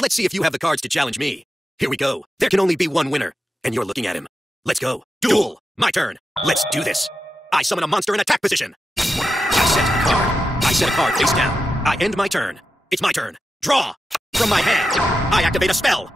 Let's see if you have the cards to challenge me. Here we go. There can only be one winner, and you're looking at him. Let's go. Duel! My turn. Let's do this. I summon a monster in attack position. I set a card. I set a card face down. I end my turn. It's my turn. Draw! From my hand, I activate a spell.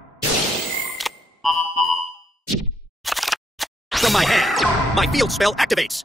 From my hand, my field spell activates.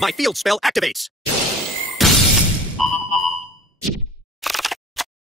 My field spell activates.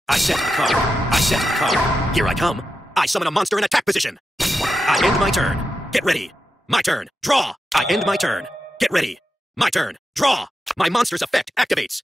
I set card. I set card. Here I come. I summon a monster in attack position. I end my turn. Get ready. My turn. Draw. I end my turn. Get ready. My turn. Draw. My monster's effect activates.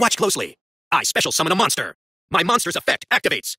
Watch closely. I special summon a monster. My monster's effect activates.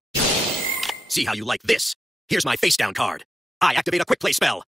See how you like this. Here's my face down card. I activate a quick play spell.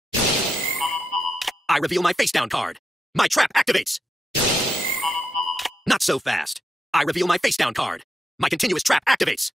I reveal my face down card. My trap activates. Not so fast. I reveal my face down card. My continuous trap activates.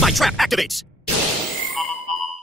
My trap activates.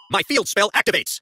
My field spell activates.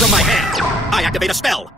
From my hand, I activate a spell.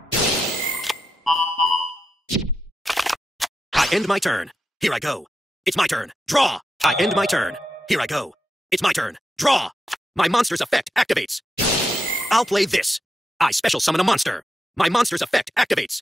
I end my turn. Here I go. It's my turn. Draw. I end my turn. Here I go. It's my turn. Draw. My monster's effect activates. I'll play this. I special summon a monster. My monster's effect activates.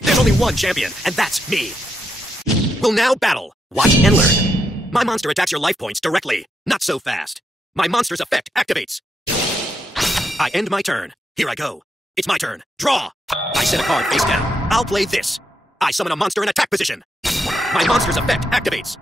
There's only one champion, and that's me. We'll now battle. Watch and learn. My monster attacks your life points directly. Not so fast. My monster's effect activates. I end my turn. Here I go. It's my turn. Draw. I set a card face down. I'll play this. I summon a monster in attack position. My monster's effect activates.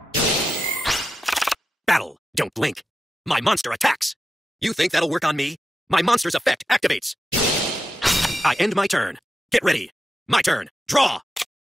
Battle. Don't blink. My monster attacks. You think that'll work on me? My monster's effect activates. I end my turn. Get ready. My turn. Draw.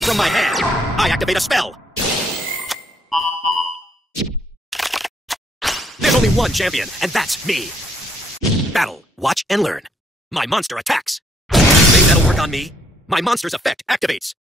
From my hand, I activate a spell. There's only one champion, and that's me. Battle. Watch and learn. My monster attacks. You Think that'll work on me? My monster's effect activates.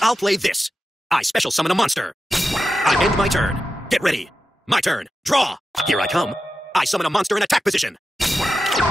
I'll play this. I special summon a monster. I end my turn. Get ready. My turn. Draw. Here I come. I summon a monster in attack position.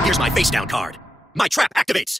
Here's my face down card. My trap activates.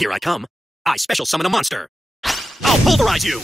Here I come. I special summon a monster. I'll pulverize you.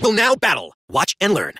We'll now battle. Watch and learn.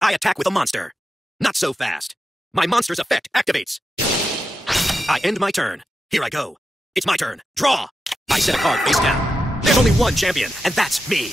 I attack with a monster. Not so fast. My monster's effect activates. I end my turn. Here I go. It's my turn. Draw. I set a card face down. There's only one champion, and that's me.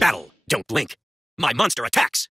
Battle. Don't blink. My monster attacks.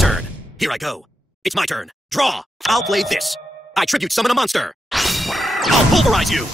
Turn. Here I go. It's my turn. Draw. I'll play this. I tribute summon a monster. I'll pulverize you.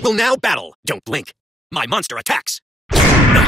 We'll now battle. Don't blink. My monster attacks. No,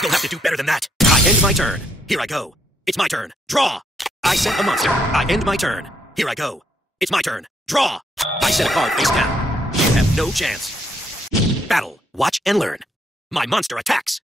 you'll have to do better than that. I end my turn. Here I go. It's my turn. Draw. I set a monster. I end my turn. Here I go. It's my turn. Draw. I set a card face down. You have no chance. Battle. Watch and learn. My monster attacks.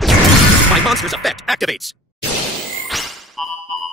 My monster's effect activates.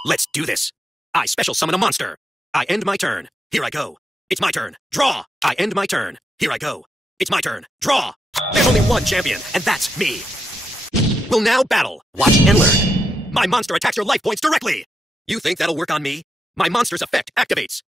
Let's do this. I special summon a monster. I end my turn. Here I go. It's my turn. Draw. I end my turn. Here I go. It's my turn. Draw. There's only one champion, and that's me. We'll now battle. Watch and learn. My monster attacks your life points directly. You think that'll work on me? My monster's effect activates.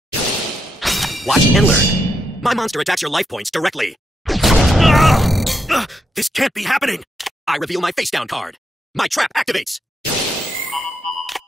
Watch and learn. My monster attacks your life points directly. Ugh! This can't be happening. I reveal my face down card. My trap activates.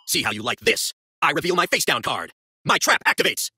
See how you like this. I reveal my face down card. My trap activates.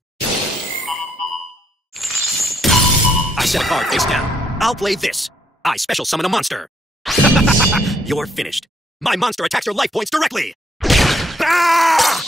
I set a card face down. I'll play this. I special summon a monster. You're finished. My monster attacks your life points directly. Ah!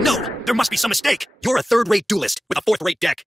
No, there must be some mistake. You're a third-rate duelist with a fourth-rate deck.